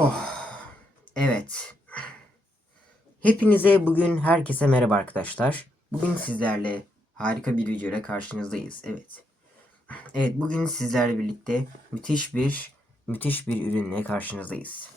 Oh. Evet. Hepinize bugün herkese merhaba arkadaşlar. Bugün sizlerle harika bir video ile karşınızdayız. Evet. Evet bugün sizlerle birlikte müthiş bir müthiş bir ürünle karşınızdayız.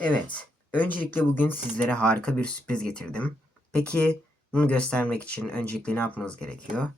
Evet. Öncelikle bugün sizlere harika bir sürpriz getirdim. Peki bunu göstermek için öncelikle ne yapmanız gerekiyor?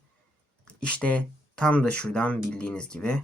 İşte tam da şuradan bildiğiniz gibi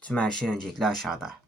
tüm her şey öncelikle aşağıda.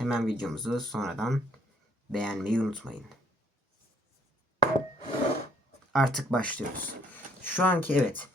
Hemen videomuzu sonradan beğenmeyi unutmayın. Artık başlıyoruz. Şu anki evet.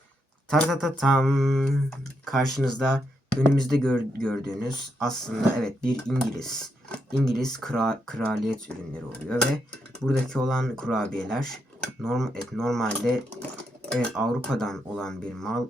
Tartata tam karşınızda önümüzde gör, gördüğünüz aslında evet bir İngiliz. İngiliz kra, kraliyet ürünleri oluyor ve buradaki olan kurabiyeler norm, evet, normalde evet, Avrupa'dan olan bir mal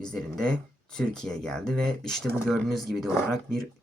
üzerinde Türkiye'ye geldi ve işte bu gördüğünüz gibi de olarak bir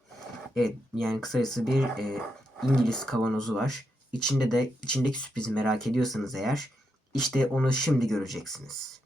Evet yani kısacası bir e, İngiliz kavanozu var. İçinde de içindeki sürprizi merak ediyorsanız eğer işte onu şimdi göreceksiniz.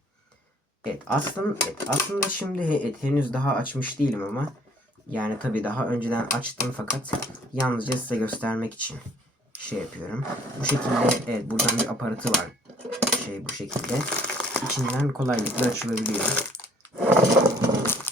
Evet aslında evet, aslında şimdi evet, henüz daha açmış değilim ama yani tabi daha önceden açtım fakat yalnızca size göstermek için şey yapıyorum. Bu şekilde evet buradan bir aparatı var. Şey bu şekilde. içinden kolaylıkla açılabiliyor.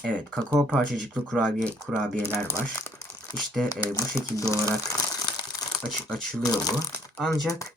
Evet kakao parçacıklı kurabiye kurabiyeler var. İşte e, bu şekilde olarak aç, açılıyor bu. Ancak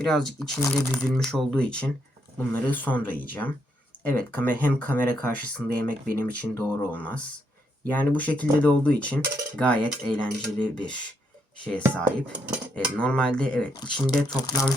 birazcık içinde büzülmüş olduğu için bunları sonra yiyeceğim. Evet kamera, hem kamera karşısında yemek benim için doğru olmaz. Yani bu şekilde de olduğu için gayet eğlenceli bir şeye sahip. Evet, normalde evet içinde toplam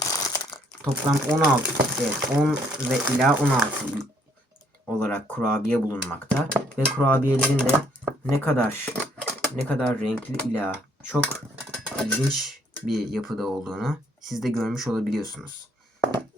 toplam 16 evet 10 ve ila 16 olarak kurabiye bulunmakta ve kurabiyelerin de ne kadar ne kadar renkli ila çok ilginç bir yapıda olduğunu siz de görmüş olabiliyorsunuz.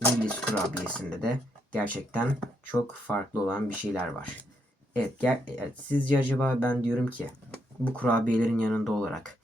İngiliz kurabiyesinde de gerçekten çok farklı olan bir şeyler var. Evet, ger evet sizce acaba ben diyorum ki bu kurabiyelerin yanında olarak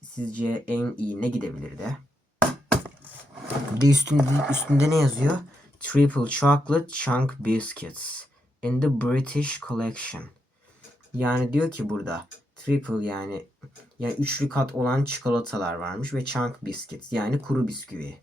sizce en iyi ne gidebilirdi? Bir de üstünde, üstünde ne yazıyor? Triple Chocolate Chunk Biscuits in the British Collection. Yani diyor ki burada triple yani yani üçlü kat olan çikolatalar varmış ve chunk biscuits yani kuru bisküvi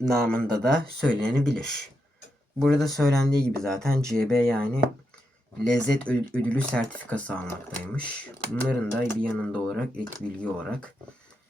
namında da söylenebilir. Burada söylendiği gibi zaten CB yani lezzet ödülü sertifikası almaktaymış. Bunların da bir yanında olarak ek bilgi olarak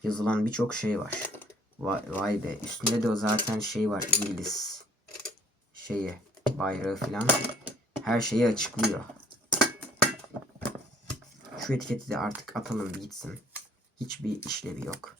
yazılan birçok şey var. Vay, vay be üstünde de o zaten şey var İngiliz şeyi bayrağı falan her şeyi açıklıyor. Şu etiketi de artık atalım gitsin. Hiçbir işlevi yok.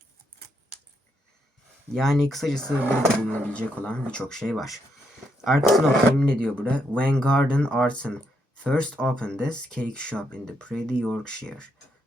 Yani kısacası burada bulunabilecek olan birçok şey var. Arkasına okuyayım ne diyor burada? When Garden Art'ın first opened this cake shop in the pretty Yorkshire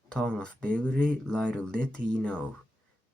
town of Bailey, little did he know.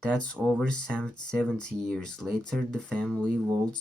That's over 70 years later the family would,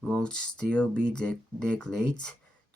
would still be de declared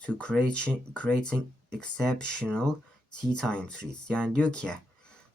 to creating, creating exceptional Tea Time Treats. Yani diyor ki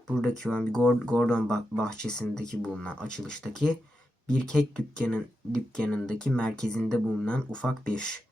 buradaki olan bir Gordon bahçesindeki bulunan açılıştaki bir kek dükkanın dükkanındaki merkezinde bulunan ufak bir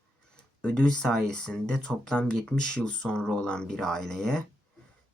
ödül sayesinde toplam 70 yıl sonra olan bir aileye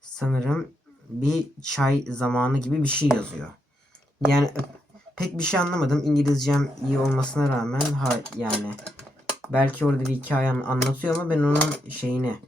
sanırım bir çay zamanı gibi bir şey yazıyor. Yani pek bir şey anlamadım. İngilizcem iyi olmasına rağmen ha yani belki orada bir hikaye anlatıyor ama ben onun şeyini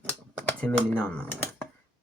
temelini anlamadım.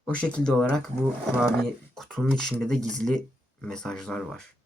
O şekilde olarak bu kurabiye kutunun içinde de gizli mesajlar var.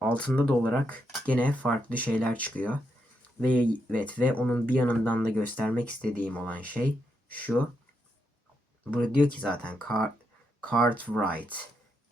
Altında da olarak gene farklı şeyler çıkıyor. Ve evet ve onun bir yanından da göstermek istediğim olan şey şu. Burada diyor ki zaten Car Cartwright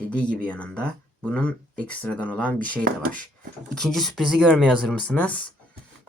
dediği gibi yanında bunun ekstradan olan bir şey de var. İkinci sürprizi görmeye hazır mısınız?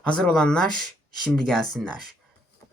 Hazır olanlar şimdi gelsinler.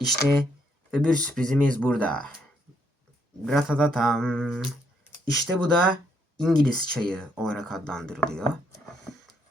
İşte öbür sürprizimiz burada. Ratatatam. İşte bu da İngiliz çayı olarak adlandırılıyor.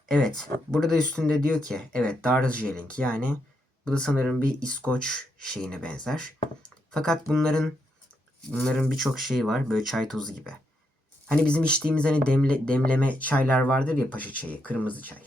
Evet. Burada üstünde diyor ki evet Darjeeling yani bu da sanırım bir İskoç şeyine benzer. Fakat bunların bunların birçok şeyi var. Böyle çay tozu gibi. Hani bizim içtiğimiz hani demle, demleme çaylar vardır ya paşa çayı. Kırmızı çay.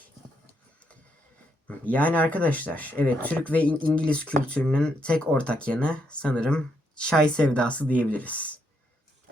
Yani arkadaşlar evet Türk ve İngiliz kültürünün tek ortak yanı sanırım çay sevdası diyebiliriz.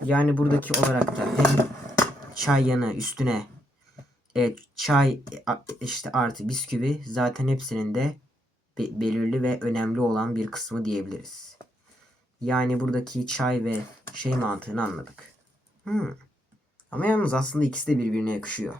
Yani buradaki olarak da hem çay yanı üstüne evet, çay işte artı bisküvi zaten hepsinin de be- belirli ve önemli olan bir kısmı diyebiliriz. Yani buradaki çay ve şey mantığını anladık. Hmm. Ama yalnız aslında ikisi de birbirine yakışıyor.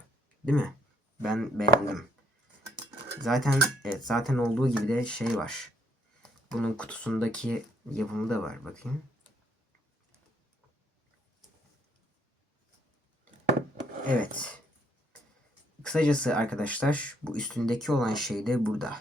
Değil mi? Ben beğendim. Zaten evet, zaten olduğu gibi de şey var. Bunun kutusundaki yapımı da var. Bakayım. Evet. Kısacası arkadaşlar bu üstündeki olan şey de burada.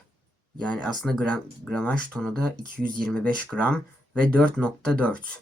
Yani aslında gram, gramaj tonu da 225 gram ve 4.4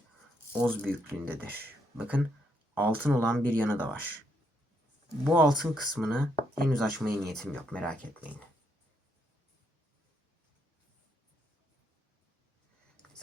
oz büyüklüğündedir. Bakın altın olan bir yanı da var. Bu altın kısmını henüz açmaya niyetim yok merak etmeyin.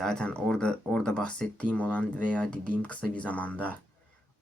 Zaten orada orada bahsettiğim olan veya dediğim kısa bir zamanda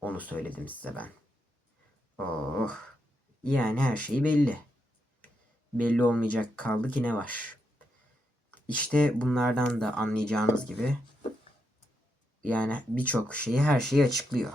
onu söyledim size ben. Oh. Yani her şey belli. Belli olmayacak kaldı ki ne var? İşte bunlardan da anlayacağınız gibi yani birçok şeyi her şeyi açıklıyor.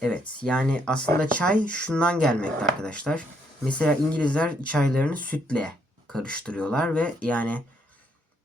Evet yani aslında çay şundan gelmekte arkadaşlar. Mesela İngilizler çaylarını sütle karıştırıyorlar ve yani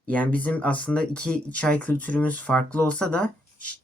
yani bizim aslında iki çay kültürümüz farklı olsa da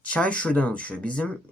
çay şuradan oluşuyor. Bizim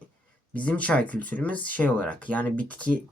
bizim çay kültürümüz şey olarak yani bitki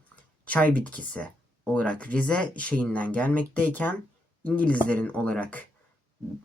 çay bitkisi olarak Rize şeyinden gelmekteyken İngilizlerin olarak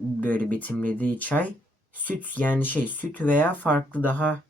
böyle betimlediği çay süt yani şey süt veya farklı daha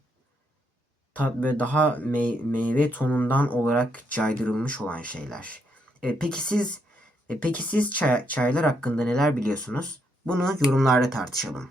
tat böyle daha mey- meyve tonundan olarak caydırılmış olan şeyler. E, peki siz e, peki siz çay- çaylar hakkında neler biliyorsunuz? Bunu yorumlarda tartışalım.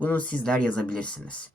Bunu sizler yazabilirsiniz.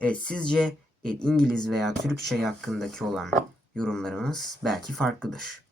Evet, sizce e, İngiliz veya Türk çayı hakkındaki olan yorumlarınız belki farklıdır.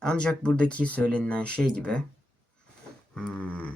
Ancak buradaki söylenilen şey gibi hmm,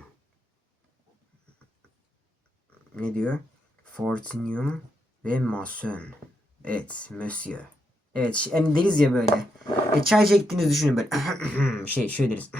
ne diyor? Fortinium ve Mason. Evet, Monsieur. Evet, hani deriz ya böyle. E, çay çektiğinizi düşünün böyle. şey, şöyle deriz.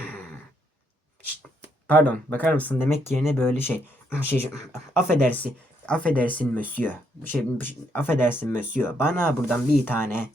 Pardon, bakar mısın demek yerine böyle şey. Şey, şey affedersin. Affedersin Monsieur. Şey, şey, affedersin Monsieur. Bana buradan bir tane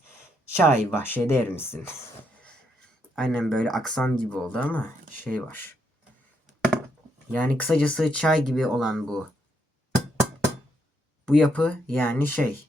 çay bahşeder misin? Aynen böyle aksan gibi oldu ama şey var. Yani kısacası çay gibi olan bu. Bu yapı yani şey.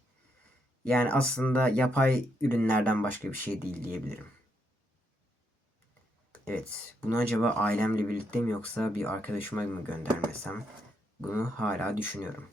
Yani aslında yapay ürünlerden başka bir şey değil diyebilirim. Evet. Bunu acaba ailemle birlikte mi yoksa bir arkadaşıma mı göndermesem? Bunu hala düşünüyorum.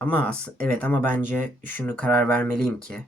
Ama evet ama bence şunu karar vermeliyim ki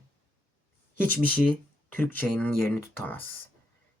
hiçbir şey Türk çayının yerini tutamaz.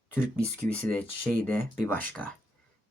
Türk bisküvisi de şey de bir başka.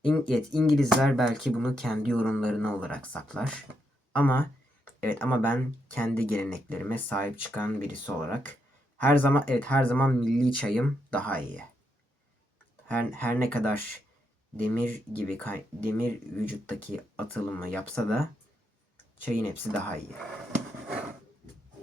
İng evet, İngilizler belki bunu kendi yorumlarına olarak saklar. Ama evet ama ben kendi geleneklerime sahip çıkan birisi olarak her zaman evet her zaman milli çayım daha iyi. Her, her ne kadar demir gibi demir vücuttaki atılımı yapsa da çayın hepsi daha iyi.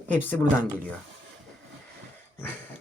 Hepsi buradan geliyor.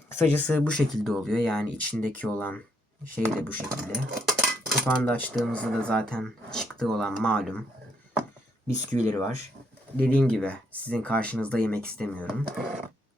Kısacası bu şekilde oluyor. Yani içindeki olan şey de bu şekilde. Kapağını da açtığımızda da zaten çıktığı olan malum. Bisküvileri var. Dediğim gibi sizin karşınızda yemek istemiyorum.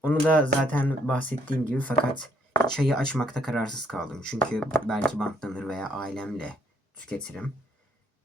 Onu da zaten bahsettiğim gibi fakat çayı açmakta kararsız kaldım. Çünkü belki bantlanır veya ailemle tüketirim.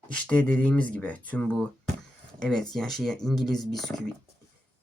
İşte dediğimiz gibi tüm bu evet yani şey İngiliz bisküvi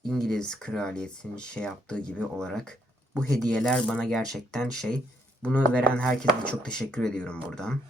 İngiliz kraliyetinin şey yaptığı gibi olarak bu hediyeler bana gerçekten şey bunu veren herkese çok teşekkür ediyorum buradan.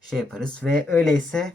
Şey yaparız ve öyleyse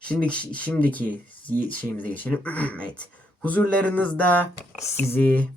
şimdiki şimdiki şeyimize geçelim. evet. Huzurlarınızda sizi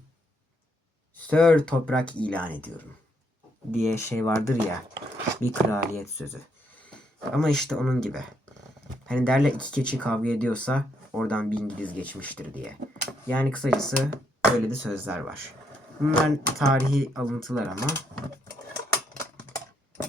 Sir Toprak ilan ediyorum diye şey vardır ya bir kraliyet sözü. Ama işte onun gibi. Hani derler iki keçi kavga ediyorsa oradan bir İngiliz geçmiştir diye. Yani kısacası böyle de sözler var. Bunlar tarihi alıntılar ama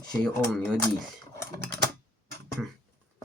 şey olmuyor değil.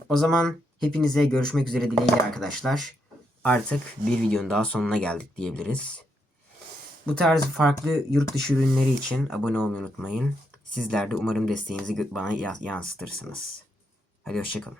O zaman hepinize görüşmek üzere dileğiyle arkadaşlar. Artık bir videonun daha sonuna geldik diyebiliriz. Bu tarz farklı yurt dışı ürünleri için abone olmayı unutmayın. Sizler de umarım desteğinizi bana ya- yansıtırsınız. Hadi hoşçakalın.